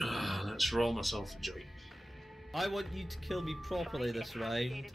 Uh, let's roll myself a joint. I want you to kill me properly this round.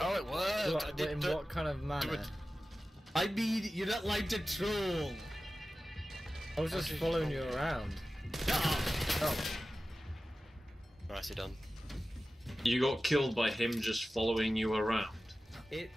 Oh, it worked! I What, did in the- what kind of manner? it. I mean, you're not allowed to troll. I was just following you around. Oh, Nicely done. You got killed by him just following you around. It.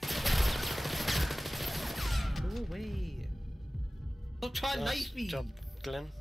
Go away. Don't try and Nice knife me. job, Glen.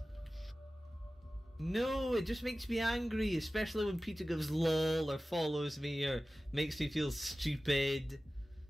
No, it just makes me angry, especially when Peter gives lol or follows me or makes me feel stupid.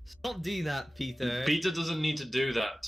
Stop doing that, Peter. Peter doesn't need to do that.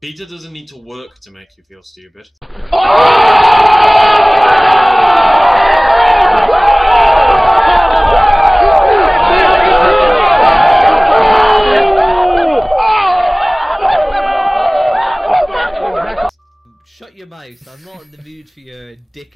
Peter doesn't need to work to make you feel stupid. Ah!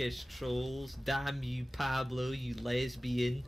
Your dickish trolls. Damn you, Pablo, you lesbian.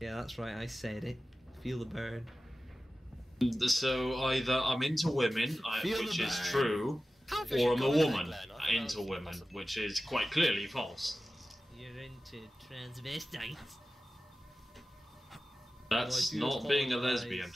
Yeah, that's right, I said it. Feel the burn. So either I'm into women, uh, I, which is burn. true, How have you or I'm a got in there, woman Glen? I thought that into women, which is quite clearly false. You're into transvestites. That's do not being a lesbian.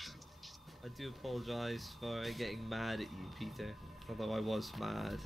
I do apologise for getting mad at you, Peter. Although I was mad.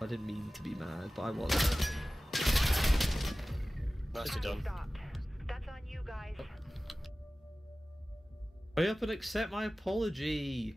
I didn't mean to be mad, but I was. Nicely done. Stopped. That's on you guys. Hurry up and accept my apology.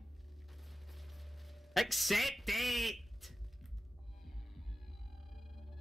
Accept it!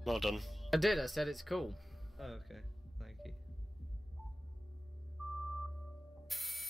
Well done. I did. I said it's cool. Oh, okay. Thank you.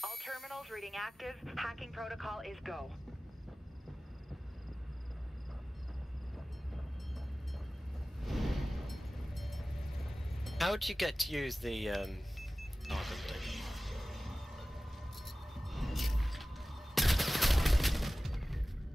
All terminals reading active. Hacking protocol is go. How would you get to use the um, Argon thing?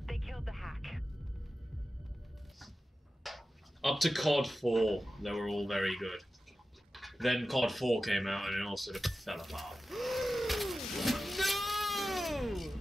They killed the hack. Up to COD 4, they were all very good. Then COD 4 came out and it all sort of fell apart.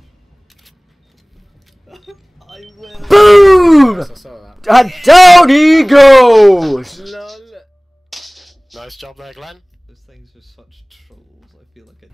I will. Boom! Yes, I saw that. And down he goes! Lol. Nice job there, Glen. Those things are such trolls. I feel like a.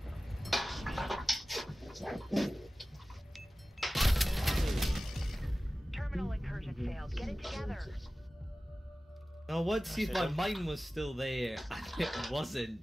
Terminal incursion failed. Get it together. I want to see if my Actually, mind was still there. it wasn't.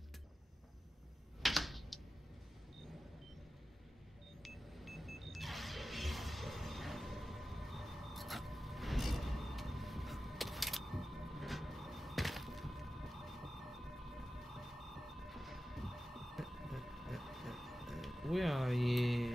Where are you?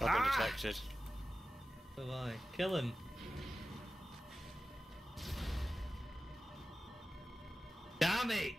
I've been detected. Have I? Kill him. Damn it!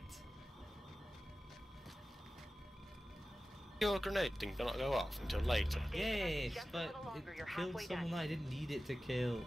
Your grenade did not go off until later. Yes, but it killed someone done. I didn't need it to kill.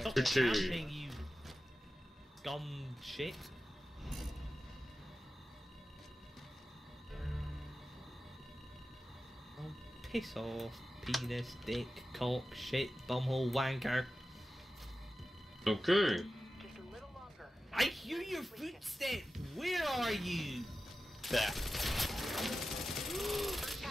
Stop expecting- camping, you scum shit. Piss off, penis, dick, cock, shit, bumhole, wanker. Okay. Just a little longer. I hear your footsteps. Where are you? There.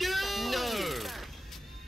No! No!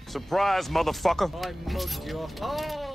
Surprise, motherfucker! I mugged you off. Oh,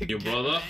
Your brother?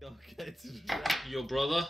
Your brother?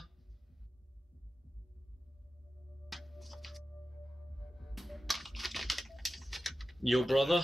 Your brother?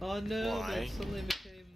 Oh no, Why? that suddenly became.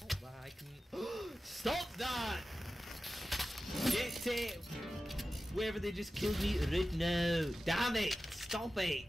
Not that I can. Stop that! Get it! Wherever they just killed me right now. Damn it! Stop it!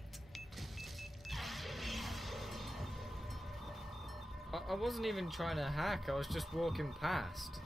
I, I wasn't even trying to hack. I was just walking past.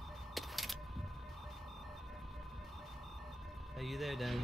Are you there, Daniel?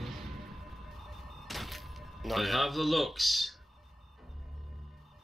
Not I yet. have the looks.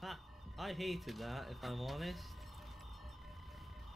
I, I hated that, if I'm honest.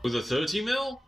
With a 30 mil?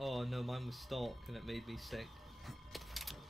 Oh no, mine was stock and it made me sick.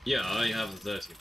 Yeah, I have the 30 mil.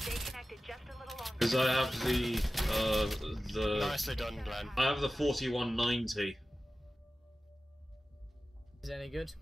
Stay connected just a little. Because I have the, uh, the... Nicely done, Glen. I have the 4190. Is it any good?